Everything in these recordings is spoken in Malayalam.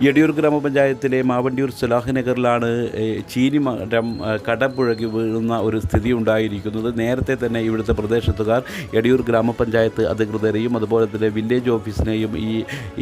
എടിയൂർ ഗ്രാമപഞ്ചായത്തിലെ മാവണ്ടിയൂർ സലാഹ് നഗറിലാണ് ഏഹ്, ചീനി മരം കടപുഴകി വീഴുന്ന ഒരു സ്ഥിതി ഉണ്ടായിരിക്കുന്നത്. നേരത്തെ തന്നെ ഇവിടുത്തെ പ്രദേശത്തുകാർ എടിയൂർ ഗ്രാമപഞ്ചായത്ത് അധികൃതരെയും അതുപോലെ തന്നെ വില്ലേജ് ഓഫീസിനെയും ഈ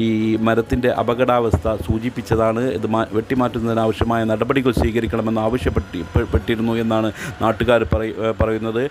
ഈ മരത്തിന്റെ അപകടാവസ്ഥ സൂചിപ്പിച്ചതാണ്. ഇത് മാ വെട്ടിമാറ്റുന്നതിന് ആവശ്യമായ നടപടികൾ സ്വീകരിക്കണമെന്ന് ആവശ്യപ്പെട്ടി എന്നാണ് നാട്ടുകാർ പറയ പറയുന്നത്.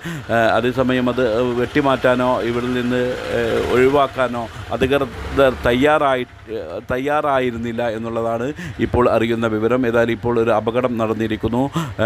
അതേസമയം അത് വെട്ടിമാറ്റാനോ ഇവിടെ നിന്ന് ഒഴിവാക്കാനോ അധികൃതർ തയ്യാറായി തയ്യാറായിരുന്നില്ല എന്നുള്ളതാണ് ഇപ്പോൾ അറിയുന്ന വിവരം. ഏതായാലും ഇപ്പോൾ ഒരു അപകടം നടന്നിരിക്കുന്നു.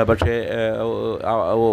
പക്ഷേ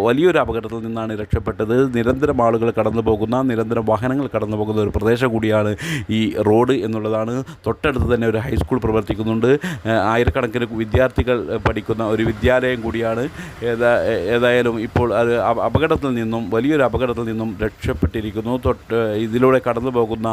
വലിയൊരു അപകടത്തിൽ നിന്നാണ് രക്ഷപ്പെട്ടത്. നിരന്തരം ആളുകൾ കടന്നു പോകുന്ന നിരന്തരം വാഹനങ്ങൾ കടന്നു പോകുന്ന ഒരു പ്രദേശം കൂടിയാണ് ഈ റോഡ് എന്നുള്ളതാണ്. തൊട്ടടുത്ത് തന്നെ ഒരു ഹൈസ്കൂൾ പ്രവർത്തിക്കുന്നുണ്ട്. ആയിരക്കണക്കിന് വിദ്യാർത്ഥികൾ പഠിക്കുന്ന ഒരു വിദ്യാലയം കൂടിയാണ്. ഏതാ ഏതായാലും ഇപ്പോൾ അത് അപകടത്തിൽ നിന്നും വലിയൊരു അപകടത്തിൽ നിന്നും രക്ഷപ്പെട്ടിരിക്കുന്നു. തൊട്ട് ഇതിലൂടെ കടന്നു പോകുന്ന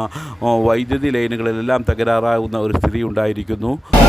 വൈദ്യുതി ലൈനുകളിലെല്ലാം തകരാറാകുന്ന ഒരു സ്ഥിതി ഉണ്ടായിരിക്കുന്നു. Renault.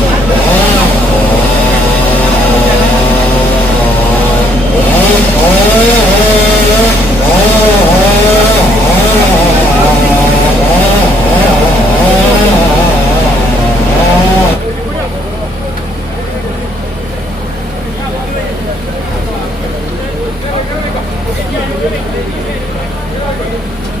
よろしくお願いします。